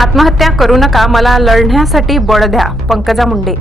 आत्महत्या करू नका मला लढण्यासाठी बळ द्या. पंकजा मुंडे.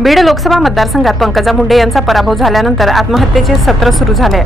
बीड लोकसभा मतदारसंघात पंकजा मुंडे यांचा पराभव झाल्यानंतर आत्महत्येचे सत्र सुरू झाले.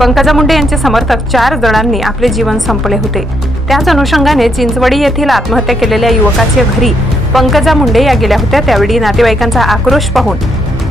पंकजा मुंडे यांचे समर्थक चार जणांनी आपले जीवन संपले होते. त्याच अनुषंगाने चिंचवडी येथील आत्महत्या केलेल्या युवकाच्या घरी पंकजा मुंडे या गेल्या होत्या. त्यावेळी नातेवाईकांचा आक्रोश पाहून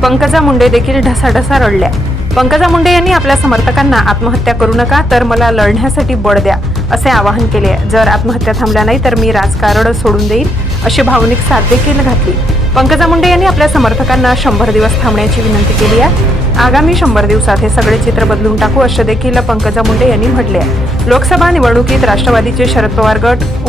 पंकजा मुंडे देखील ढसाढसा रडल्या. पंकजा मुंडे यांनी आपल्या समर्थकांना आत्महत्या करू नका तर मला लढण्यासाठी बळ द्या असे आवाहन केले. जर आत्महत्या थांबल्या नाही तर मी राजकारण सोडून देईन अशी भावनिक साथ देखील घातली. पंकजा मुंडे यांनी आपल्या समर्थकांना शंभर दिवस थांबण्याची विनंती केली आहे. आगामी शंभर दिवसात हे सगळे चित्र बदलून टाकू असे देखील पंकजा मुंडे यांनी म्हटले आहे. लोकसभा निवडणुकीत राष्ट्रवादीचे शरद पवार गट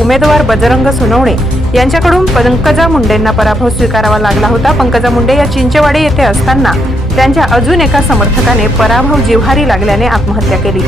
उमेदवार बजरंग सोनवणे यांच्याकडून पंकजा मुंडेंना पराभव स्वीकारावा लागला होता. पंकजा मुंडे या चिंचवाडे येथे असताना त्यांच्या अजून एका समर्थकाने पराभव जिव्हारी लागल्याने आत्महत्या केली.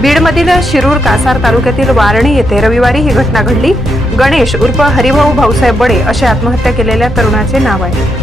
बीडमधील शिरूर कासार तालुक्यातील वारणी येथे रविवारी ही घटना घडली. गणेश उर्फ हरिभाऊ भाऊसाहेब बडे असे आत्महत्या केलेल्या तरुणाचे नाव आहे.